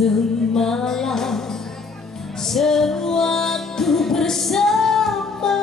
semalam sewaktu bersamamu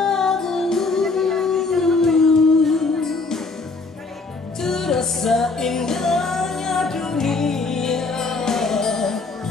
terasa indahnya dunia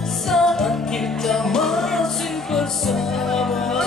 saat kita masih bersama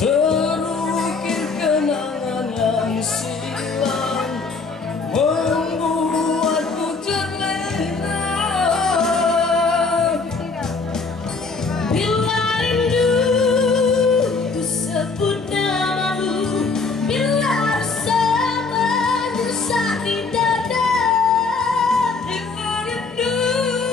terukir kenangan yang silam.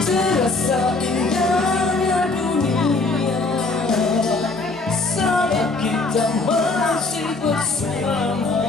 Terasa indahnya dunia Saat kita masih bersama